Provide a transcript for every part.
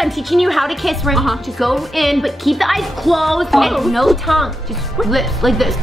I'm teaching you how to kiss. We're Uh-huh. just go in, but keep the eyes closed Oh. and no tongue. Just lips, like this.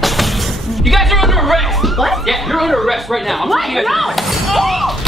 You guys are under arrest. What? Yeah, you're under arrest right now. I'm What? you guys- No!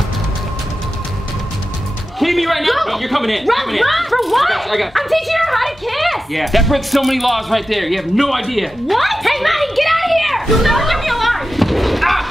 Kidding me right now? Go. No, you're coming in. Run, coming in. For what? I got you, I got you. I'm teaching her how to kiss! Yeah, that breaks so many laws right there. You have no idea. What? Hey, Maddie, get out of here! You'll never get me alarm! Ah!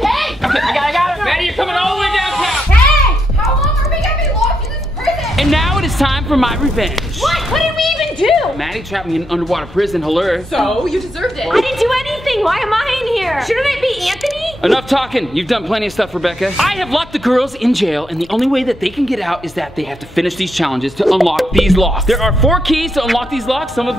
Hey! Okay, I got, I got it. Maddie, you're coming all the way downtown. Hey! How long are we gonna be locked in this prison? And now it is time for my revenge. What? What did we even do? Maddie trapped me in an underwater prison. Hello. So, you deserved it. I didn't do anything. Why am I in here? Shouldn't it be Anthony? Enough talking. You've done plenty of stuff, Rebecca. I have locked the girls in jail, and the only way that they can get out is that they have to finish these challenges to unlock these locks. There are four keys to unlock these locks. Some of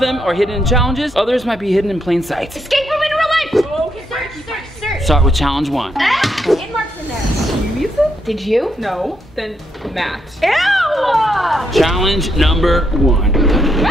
them are hidden in challenges. Others might be hidden in plain sight. Escape from in real life! Okay, search, search, search. Start with challenge one. Ah! Did you? No. Then Matt. Ew! Challenge number one. Ah!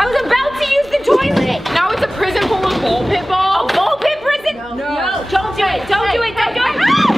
I was about to use the toilet. Now it's a prison full of ball pit balls. Ball pit prison? No. no Don't do it. Don't do it. Don't do it. Ah!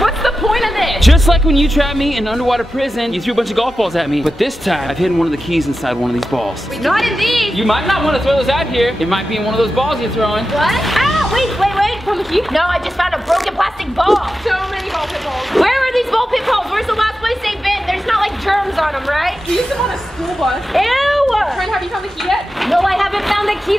What's the point of this? Just like when you trapped me in underwater prison, you threw a bunch of golf balls at me. But this time, I've hidden one of the keys inside one of these balls. Not in these. You might not want to throw those out here. It might be in one of those balls you're throwing. What? Ow! Wait, wait, wait. From here? No, I just found a broken plastic ball. So many ball pit balls. Where are these ball pit balls? Where's the last place they've been? There's not like germs on them, right? We used them on a school bus. Ew! Friend, have you found the key yet? No, I haven't found the key.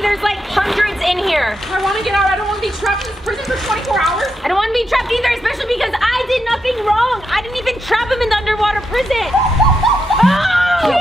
There's like hundreds in here. I want to get out. I don't want to be trapped in this prison for 24 hours. I don't want to be trapped either, especially because I did nothing wrong. I didn't even trap him in the underwater prison. oh!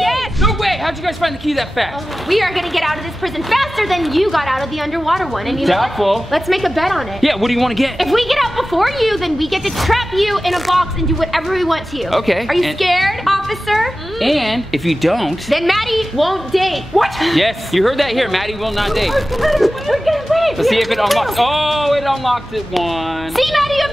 Yes! No way! How'd you guys find the key that fast? Oh, we are gonna get out of this prison faster than you got out of the underwater one. And you know what? Doubtful. Let's make a bet on it. Yeah, what do you want to get? If we get out before you, then we get to trap you in a box and do whatever we want to you. Okay, Are you and- scared, officer? And if you don't, Then Maddie won't date. What? yes, you heard that here. Maddie will not date. We're gonna win. Let's see if it unlocks. Oh, it unlocked it one. See, Maddie, you have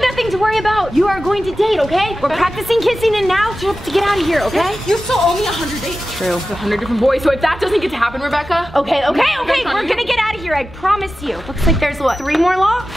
nothing to worry about. You are going to date, okay? We're practicing kissing and now you have to get out of here, okay? You still owe me 100 dates. True. 100 different boys. So if that doesn't get to happen, Rebecca. Okay, okay, okay. Okay, We're gonna get out of here. I promise you. Looks like there's what? Three more locks?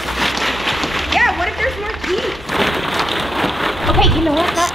Yeah. What if there's more keys? Okay, you know what? That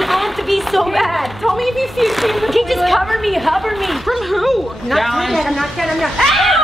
wait. I have to be so bad. Tell me if you see a key in the Okay, just toilet. cover me, hover me. From who? I'm not Challenge. dead. I'm not dead. I'm not.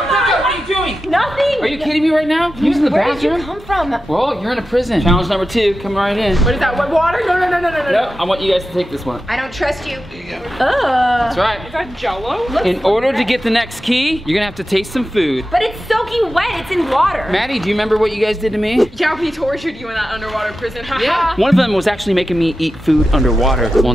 What are you doing? Nothing. Are you kidding me right now? Using the Where did you bathroom? come from? Well, you're in a prison. Challenge number two, come right in. What is that? What water? No, no, no, no, no, no. Nope, I want you guys to take this one. I don't trust you. Ugh. That's right. Is that Jello? In order to get the next key, you're gonna have to taste some food. But it's soaking wet. It's in water. Maddie, do you remember what you guys did to me? Yeah, we tortured you in that underwater prison. Haha. One of them was actually making me eat food underwater. Well,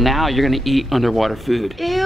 now you're gonna eat underwater food. Ew.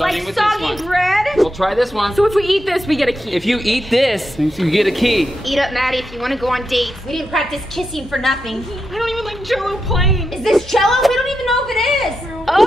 like soggy bread. We'll try this one. So if we eat this, we get a key. If you eat this, you get a key. Eat up, Maddie, if you want to go on dates. We didn't practice kissing for nothing. I don't even like Jello plain. Is this Jello? We don't even know if it is. Oh.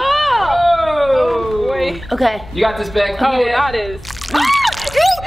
Oh! Boy. Okay. You got this bag. Oh, Eat it. that is.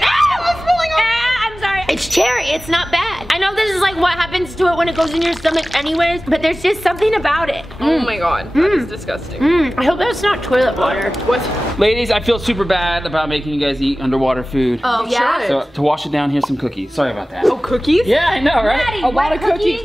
Ah, I'm sorry. It's cherry. It's not bad. I know this is like what happens to it when it goes in your stomach anyways, but there's just something about it. Oh my god, that is disgusting. Mm, I hope that's not toilet water. What? Ladies, I feel super bad about making you guys eat underwater food. Oh, You yeah? should. So to wash it down, here's some cookies. Sorry about that. Oh, cookies? Yeah, I know, right? Maddie, A lot wet of cookies.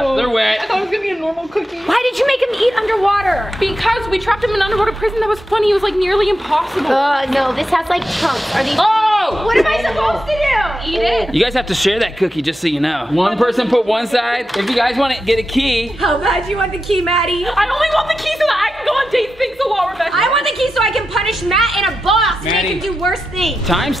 Nah, they're I thought it was gonna be a normal cookie. Why did you make him eat underwater? Because we trapped him in an underwater prison. That was funny. It was like nearly impossible. Uh, no, this has like chunks. Are these? Oh! What am I supposed to do? Eat it. You guys have to share that cookie just so you know. One person put one side. If you guys want to get a key, How bad do you want the key, Maddie? I only want the key so that I can go on dates. Thanks a lot, Rebecca. I want the key so I can punish Matt and a boss and Maddie. make him do worse things. time's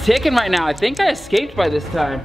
ticking right now. I think I escaped by this time.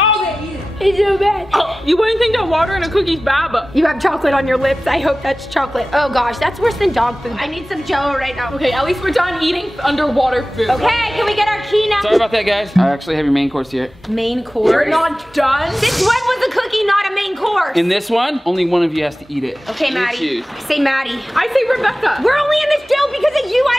Oh, they eat it. It's so bad. Oh, you wouldn't think that water in a cookie's bad, but You have chocolate on your lips. I hope that's chocolate. Oh gosh, that's worse than dog food. I need some jello right now. okay. At least we're done eating underwater food. Okay, can we get our key now? Sorry about that, guys. I actually have your main course here. Main course. We're not done. This one was a cookie, not a main course. In this one, only one of you has to eat it. okay, You Maddie. choose. I say Maddie. I say Rebecca. We're only in this jail because of you. I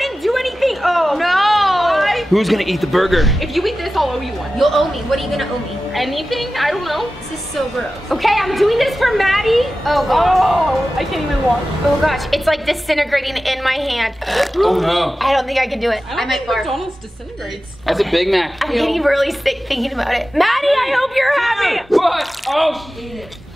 didn't do anything. Oh no. Why? Who's gonna eat the burger? If you eat this, I'll owe you one. You'll owe me. What are you gonna owe me? Anything? I don't know. This is so gross. Okay, I'm doing this for Maddie. Oh gosh. Oh, I can't even watch. Oh gosh, it's like disintegrating in my hand. Oh no. I don't think I can do it. I I, don't might think barf. McDonald's disintegrates. That's a Big Mac. I'm getting really sick thinking about it. Maddie, I hope you're happy. What? Oh, she ate it.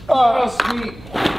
Oh, sweet.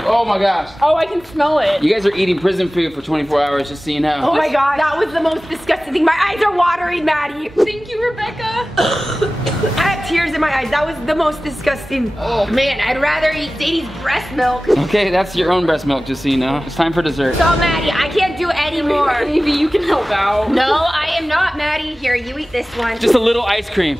Oh my gosh. Oh, I can smell it. You guys are eating prison food for 24 hours, just so you know. Oh my god, that was the most disgusting thing. My eyes are watering, Maddie. Thank you, Rebecca. I have tears in my eyes. That was the most disgusting. Oh man, I'd rather eat Zadie's breast milk. Okay, that's your own breast milk, just so you know. It's time for dessert. So Maddie, I can't do anymore. Maybe you can help out. No, I am not, Maddie. Here, you eat this one. Just a little ice cream,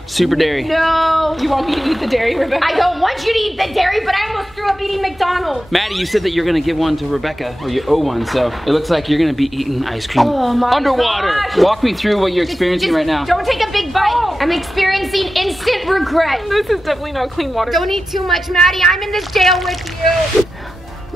super dairy. no. You want me to eat the dairy, Rebecca? I don't want you to eat the dairy, but I almost threw up eating McDonald's. Maddie, you said that you're gonna give one to Rebecca, or you owe one, so it looks like you're gonna be eating ice cream Oh my underwater. gosh. Walk me through what you're Just- experiencing just right now. Don't take a big bite. I'm experiencing instant regret. This is definitely not clean water. Don't eat too much, Maddie. I'm in this jail with you.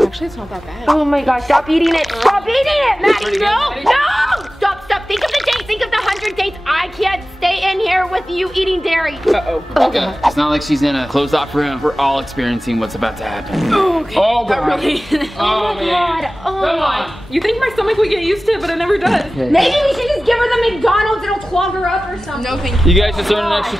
Actually, it's not that bad. Oh my gosh, stop eating it. Stop eating it, Maddie. No, no. Stop, stop. Think of the dates. Think of the hundred dates. I can't stay in here with you eating dairy. Uh-oh. Oh. Rebecca, it's not like she's in a closed off room. We're all experiencing what's about to happen. Oh, okay. Oh, That God. really- oh, oh, my. God. Oh. Come on. you think my stomach would get used to it, but it never does. Okay. Maybe we should just give her the McDonald's. It'll clog her up or something. No, thank you. You guys just earned an extra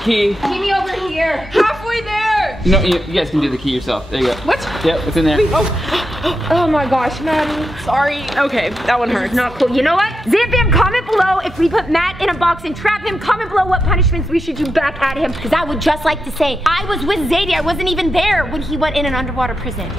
key. Give me over here. Halfway there. You know, you, you guys can do the key yourself. There you go. What? Yep, it's in there. Oh. oh my gosh, Maddie. Sorry. Okay, that one hurts. Not cool. You know what? Zamfam, comment below if we put Matt in a box and trap him. Comment below what punishments we should do back at him. Because I would just like to say, I was with Zadie. I wasn't even there when he went in an underwater prison.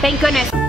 Thank goodness.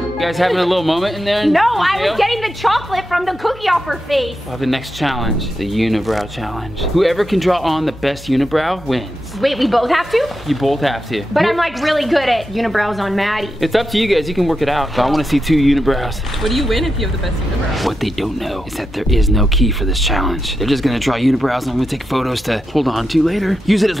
You guys having a little moment in there? in No, I was getting the chocolate from the cookie off her face. We'll have the next challenge, the unibrow challenge. Whoever can draw on the best unibrow wins. Wait, we both have to? You both have to. But I'm like really good at unibrows on Maddie. It's up to you guys. You can work it out. But I want to see two unibrows. What do you win if you have the best unibrow? What they don't know is that there is no key for this challenge. They're just gonna draw unibrows and I'm gonna take photos to hold on to later. Use it as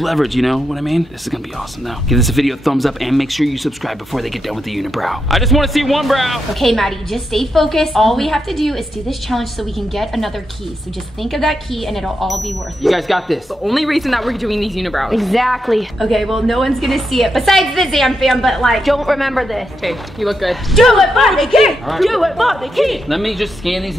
leverage, you know what I mean? This is gonna be awesome though. Give this video a thumbs up and make sure you subscribe before they get done with the unibrow. I just wanna see one brow. Okay, Maddie, just stay focused. All we have to do is do this challenge so we can get another key. So just think of that key and it'll all be worth it. You guys got this. The only reason that we're doing these unibrows. Exactly. Okay, well, no one's gonna see it besides the Zam fam, but like, don't remember this. Okay, you look good. Do it for the key! right. Do it for the key! Let me just scan these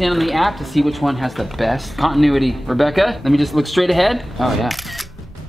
in on the app to see which one has the best continuity. Rebecca, let me just look straight ahead. Oh yeah.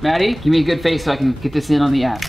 Maddie, give me a good face so I can get this in on the app.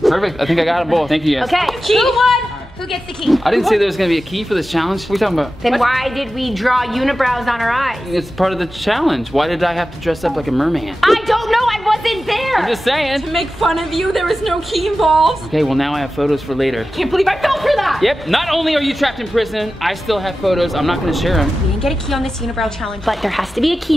Perfect, I think I got them both. Thank you guys. Okay, Key. who won? Who gets the key? I didn't say there was gonna be a key for this challenge. What are you talking about? Then why did we draw unibrows on our eyes? It's part of the challenge. Why did I have to dress up like a merman? I don't know, I wasn't there! I'm just saying. To make fun of you, there was no key involved. Okay, well now I have photos for later. Can't believe I fell for that. Yep, not only are you trapped in prison, I still have photos. I'm not gonna share them. We didn't get a key on this unibrow challenge, but there has to be a key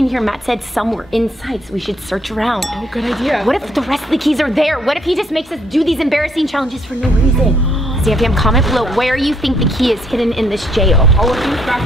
in here. Matt said somewhere inside, so we should search around. Oh, good idea. What if the rest of the keys are there? What if he just makes us do these embarrassing challenges for no reason? Zamfam, comment below where you think the key is hidden in this jail. I'll look in the back.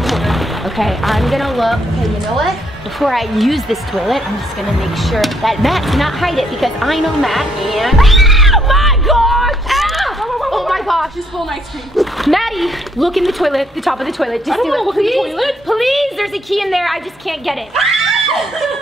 Okay, I'm gonna look. Okay, you know what? Before I use this toilet, I'm just gonna make sure that Matt cannot hide it because I know Matt and. Oh my gosh! Ah! Oh my gosh! Just full ice cream. Maddie, look in the toilet, the top of the toilet. Just I don't do it. look in the Please, toilet. please. There's a key in there. I just can't get it. Why is there blood?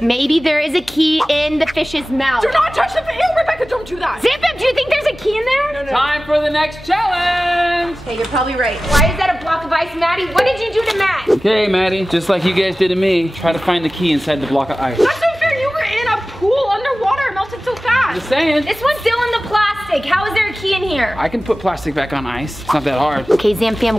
Maybe there is a key in the fish's mouth. Do not touch the Ew, Rebecca, don't do that. Zamfam, do you think there's a key in there? No, no. Time for the next challenge! Okay, you're probably right. Why is that a block of ice, Maddie? What did you do to Matt? Okay, Maddie, just like you guys did to me, try to find the key inside the block of ice. That's so fair. You were in a pool underwater. It melted so fast. Just saying. This one's still in the plastic. How is there a key in here? I can put plastic back on ice. It's not that hard. Okay, Zamfam,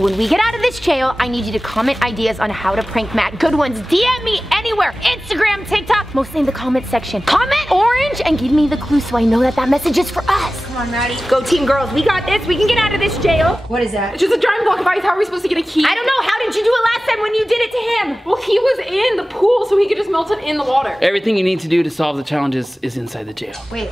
when we get out of this jail, I need you to comment ideas on how to prank Matt. Good ones. DM me anywhere. Instagram, TikTok, mostly in the comment section. Comment orange and give me the clue so I know that that message is for us. Come on, Maddie. Go team girls. We got this. We can get out of this jail. What is that? It's just a giant block of ice. How are we supposed to get a key? I don't know. How did you do it last time when you did it to him? Well, he was in the pool, so he could just melt it in the water. Everything you need to do to solve the challenges is inside the jail. Wait,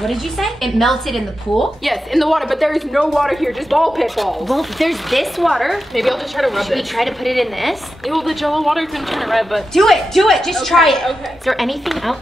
what did you say? It melted in the pool? Yes, in the water, but there is no water here, just ball pit balls. Well, there's this water. Maybe I'll just try to rub Should we it. try to put it in this? Ew, the jello water is gonna turn it red, but Do it. Do it. Just try it. Okay. Is there anything else?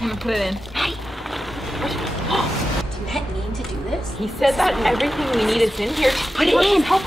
I'm gonna put it in. Hey! Did Matt mean to do this? He said that everything we need is in here. Put it in. Help.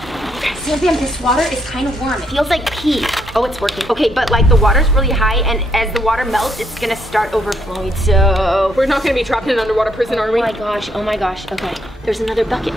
Zamfam, this water is kind of warm. It feels like pee. Oh, it's working. Okay, but like the water's really high, and as the water melts, it's gonna start overflowing. So. We're not gonna be trapped in an underwater prison, are we? Oh my gosh, oh my gosh. Okay, there's another bucket.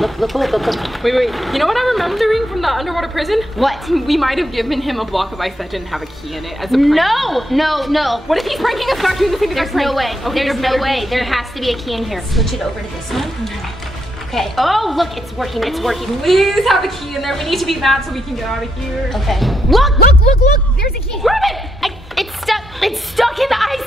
Look, look, look, look, look. Wait, wait. You know what I'm remembering from the underwater prison? What? We might have given him a block of ice that didn't have a key in it as a prank. No, no, no. What if he's pranking us back doing the same There's no way. Okay, There's there no way. There has to be a key in here. Switch it over to this one. Okay. Oh, look, it's working. It's working. Please have a key in there. We need to beat Matt so we can get out of here. Okay. Look, look, look, look. There's a key. Grab it. I, it's stuck. It's stuck in the ice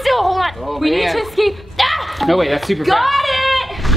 still. Hold on. Oh, We man. need to escape. Ah! No way, that's super Got fast.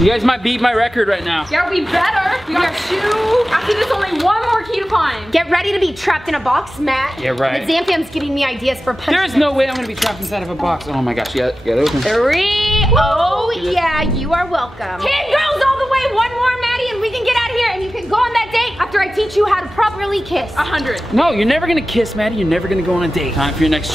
it. You guys might beat my record right now. Yeah, we better. We got two. After this, only one more key to find. Get ready to be trapped in a box, Matt. Yeah, right. The Zamfam's giving me ideas for punishment. There's no way I'm gonna be trapped inside of a box. Oh my gosh, you got, you got open. Three. Oh, yeah, you are welcome. Ten girls all the way. One more, Maddie, and we can get out of here. And you can go on that date after I teach you how to properly kiss. A hundred. No, you're never gonna kiss Maddie. You're never gonna go on a date. Time for your next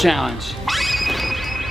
challenge.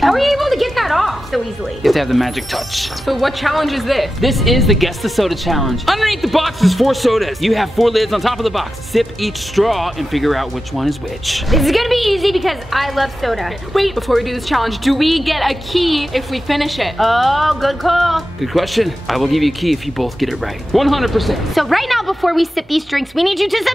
How are you able to get that off so easily? You have to have the magic touch. So what challenge is this? This is the Guess the Soda Challenge. Underneath the box is four sodas. You have four lids on top of the box. Sip each straw and figure out which one is which. This is gonna be easy because I love soda. Wait, before we do this challenge, do we get a key if we finish it? Oh, good call. Good question. I will give you a key if you both get it right. 100%. So right now, before we sip these drinks, we need you to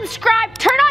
subscribe, turn on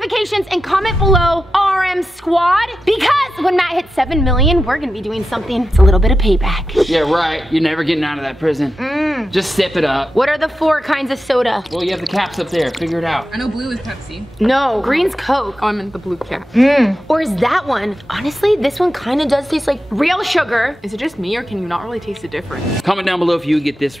notifications, and comment below RM Squad. Because when Matt hits 7 million, we're gonna be doing something. It's a little bit of payback. Yeah, right. You're never getting out of that prison. Mm-hmm. Mm. Just sip it up. What are the four kinds of soda? Well, you have the caps up there. Figure it out. I know blue is Pepsi. No, green's Coke. Oh, I meant the blue cap. Mm. Or is that one? Honestly, this one kind of does taste like real sugar. Is it just me or can you not really taste the difference? Comment down below if you get this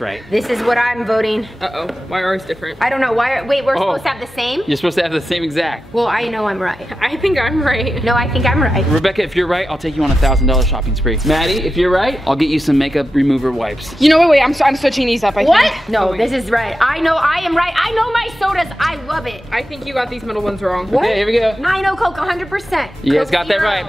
right. This is what I'm voting. Uh-oh, why are ours different? I don't know why. Wait, we're Oh. supposed to have the same? You're supposed to have the same exact. Well, I know I'm right. I think I'm right. No, I think I'm right. Rebecca, if you're right, I'll take you on a thousand dollar shopping spree. Maddie, if you're right, I'll get you some makeup remover wipes. You know what, wait, I'm, I'm switching these up, I What? think. No, Oh, this is right. I know I am right. I know my sodas. I love it. I think you got these middle ones wrong. Okay, here we go. I know Coke 100%. You guys got that Zero. right.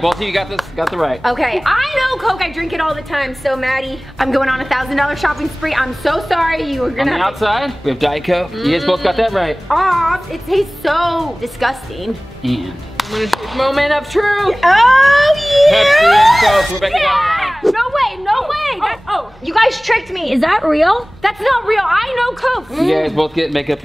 Both of you got this, got the right. Okay, I know Coke. I drink it all the time. So, Maddie, I'm going on a thousand dollar shopping spree. I'm so sorry. You were gonna the have outside, we have Diet Coke. You guys both got that right. Aw, it tastes so disgusting. And I'm gonna choose moment of truth. Oh Pepsi and Coke. Rebecca Yeah! Got it right. No way, no way. Oh, that- Oh, You guys tricked me. Is that real? That's not real. I know Coke. You guys both get makeup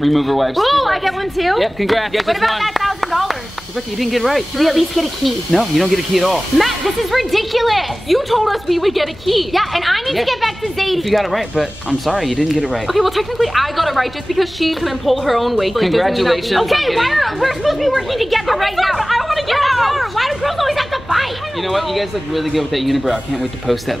remover wipes. Ooh, I get one too. Yep, congrats. You What about won. that thousand dollars? Rebecca, you didn't get it right. Do we at least get a key? No, you don't get a key at all. Matt, this is ridiculous. you told us we would get a key. Yeah, and I need Yeah. to get back to If Zadie. you got it right, but I'm sorry, you didn't get it right. Okay, well technically I got it right just because she couldn't pull her own weight. Like, doesn't mean that we- Congratulations. Okay, why are we're supposed to be working together right now? I wanna get out. Why do girls always have to fight? You know what? You guys look really good with that unibrow. I can't wait to post that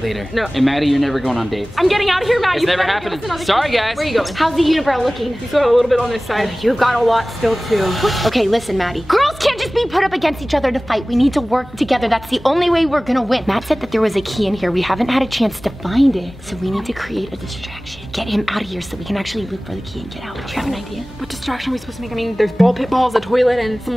later. No. And Maddie, you're never going on dates. I'm getting out of here, Matt. It's you never better happening. give us another Sorry, key. guys. Where are you going? How's the unibrow looking? He's got a little bit on this side. You've got a lot still too. Okay, listen, Maddie. Girls can't just be put up against each other to fight. We need to work together. That's the only way we're gonna win. Matt said that there was a key in here. We haven't had a chance to find it. So we need to create a distraction. Get him out of here so we can actually look for the key and get out. Do you have an idea? What distraction are we supposed to make? I mean, there's ball pit balls, a toilet, and some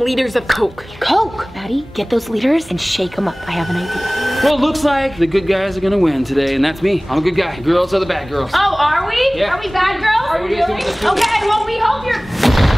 liters of Coke. Coke! Maddie, get those liters and shake them up. I have an idea. Well, it looks like the good guys are gonna win today, and that's me. I'm a good guy. Girls are the bad girls. Oh, are we? Yeah. Are we bad girls? Are we too? Okay, well, we hope you're.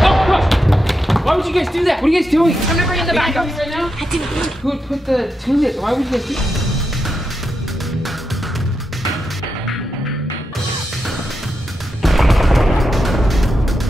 Oh, oh. Why would you guys do that? What are you guys doing? I'm gonna bring in the backup. guys right now? Who would put the tulip? Why would you guys do that?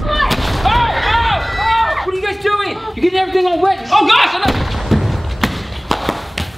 Oh, oh, oh! What are you guys doing? You're getting everything all wet. Oh gosh! I know.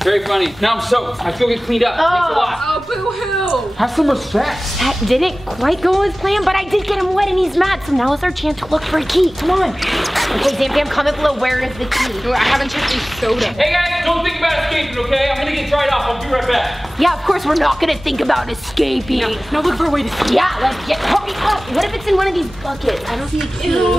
Very funny. Now I'm soaked. I feel get cleaned up. Thanks a oh. lot. Oh, boo-hoo. Have some respect. That didn't quite go as planned, but I did get him wet and he's mad, so now is our chance to look for a key. Come on. Okay, Zamfam, comment below where is the key. No, I haven't checked these soda. Hey guys, don't think about escaping, okay? I'm gonna get dried off. I'll be right back. Yeah, of course we're not gonna think about escaping. Now look for a way to escape. Yeah, let's get hurry up. What if it's in one of these buckets? I don't see a key. Ew,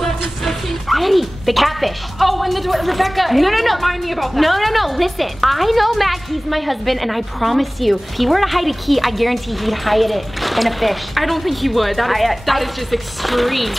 that's disgusting. Eddie, the catfish. Oh, and the toilet. Rebecca. No, no, no. Remind me about that. No, no, no. Listen, I know Matt. He's my husband, and I promise you, if he were to hide a key, I guarantee he'd hide it in a fish. I don't think he would. That is, I- I- that is just extreme.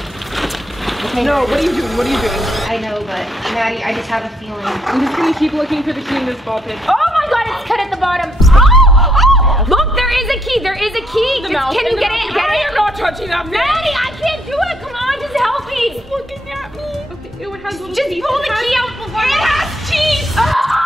Okay. No, what are you doing? What are you doing? I know, but Maddie, I just have a feeling. I'm just gonna keep looking for the key in this ball pit. Oh my God! It's cut at the bottom. Oh, oh! Look, there is a key. There is a key. Mouth, can you the get it? Get I it? am not touching that. Maddie, I can't do it. Come on, just help me. looking at me. Okay. Ew, it has little Just teeth. pull the key out before It has teeth. Ah!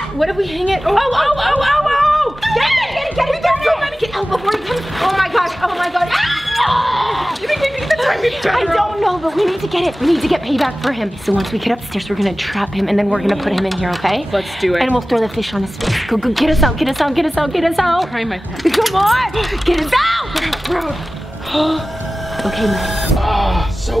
What if we hang it? Oh, oh, oh, oh, oh! Get it! Get it! Get it! Get it! Get out before he comes! Oh my gosh! Oh my god! Ah! You think maybe the timing I don't know, but we need to get it. We need to get payback for him. So once we get upstairs, we're gonna trap him, and then we're gonna put him in here, okay? Let's do it. And we'll throw the fish on his face. Go, go, get us out! Get us out! Get us out! Get us out! Try my best. Come on! Get us out! okay, man. Oh, so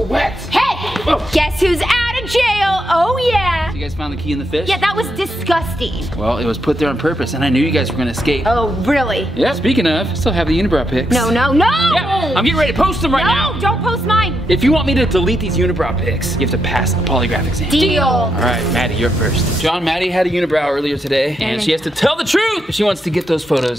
wet. Hey! Whoa. Guess who's out jail? Oh yeah! You guys found the key in the fish? Yeah, that was disgusting. Well, it was put there on purpose, and I knew you guys were gonna escape. Oh, really? Yeah, speaking of, still have the unibrow pics. No, no, no! Yeah, I'm getting ready to post them right no, now. No, don't post mine. If you want me to delete these unibrow pics, you have to pass a polygraph exam. Deal. All right, Maddie, you're first. John, Maddie had a unibrow earlier today, and she has to tell the truth if she wants to get those photos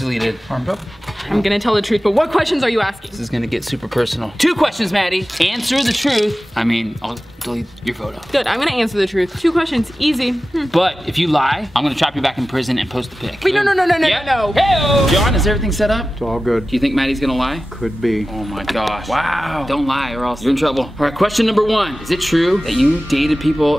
deleted. Armed up. I'm gonna tell the truth, but what questions are you asking? This is gonna get super personal. Two questions, Maddie. Answer the truth. I mean, I'll delete your photo. Good, I'm gonna answer the truth. Two questions, easy. Hmm. But if you lie, I'm gonna trap you back in prison and post the pic. Wait, no, no, no, no, no, Yeah. no, no. Hey, John, is everything set up? It's all good. Do you think Maddie's gonna lie? Could be. Oh my gosh. Wow. Don't lie or else you're in trouble. All right, question number one. Is it true that you dated people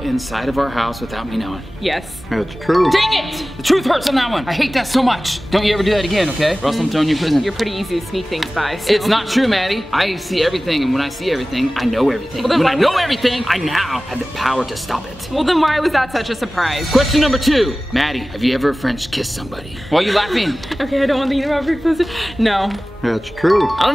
inside of our house without me knowing? Yes. That's true. Dang it! The truth hurts on that one. I hate that so much. Don't you ever do that again, okay? Or else I'm throwing you in prison. You're pretty easy to sneak things by. So. It's not true, Maddie. I see everything, and when I see everything, I know everything. Well, then when I know everything, I now have the power to stop it. Well, then why was that such a surprise? Question number two. Maddie, have you ever French kissed somebody? Why are you laughing? Okay, I don't want to the unibrow pics. No. That's true. I don't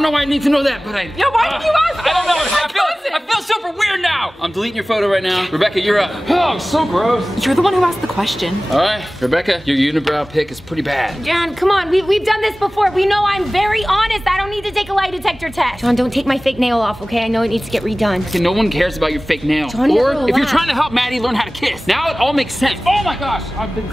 know why I need to know that, but I. Yeah, why did you uh, ask I don't know. I feel, I feel super weird now. I'm deleting your photo right now. Rebecca, you're up. Oh, so gross. You're the one who asked the question. All right, Rebecca, your unibrow pick is pretty bad. John, come on. We, we've done this before. We know I'm very honest. I don't need to take a lie detector test. John, don't take my fake nail off, okay? I know it needs to get redone. Okay, no one cares about your fake nail. John, or if you're trying to help Maddie learn how to kiss. Now it all makes sense. Oh my gosh, I've been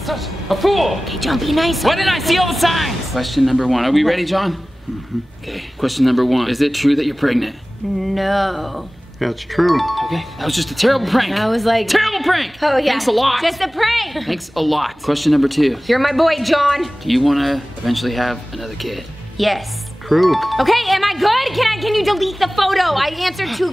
such a fool. Okay, John, be nice. Why didn't I see all the signs? Question number one. Are we ready, John? Mm-hmm. Okay. Question number one. Is it true that you're pregnant? No. That's true. Okay. That was just a terrible prank. I was like, Terrible prank. oh yeah. Thanks a lot. Just a prank. Thanks a lot. Question number two. You're my boy, John. Do you want to eventually have another kid? Yes. True. Okay, am I good? Can I? Can you delete the photo? I answered two Hold on,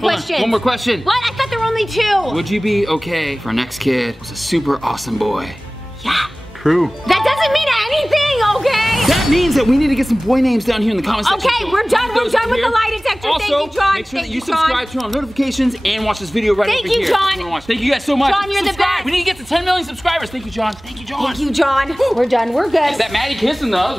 questions. One more question. What? I thought there were only two. Would you be okay if our next kid was a super awesome boy? Yeah. True. That doesn't mean anything, okay? That means that we need to get some boy names down here in the comment section. Okay, we're done. We're done up with here. the lie detector. Also, Thank you, John. make sure Thank that you, you, John. subscribe, turn on notifications, and watch this video right Thank over you, here. John. If you wanna. Thank you guys so much. John, you're the Subscribe. best. We need to get to 10 million subscribers. Thank you, John. Thank you, John. Thank you, John. We're done. We're good. Is that Maddie kissing though, that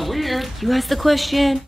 was weird. You asked the question.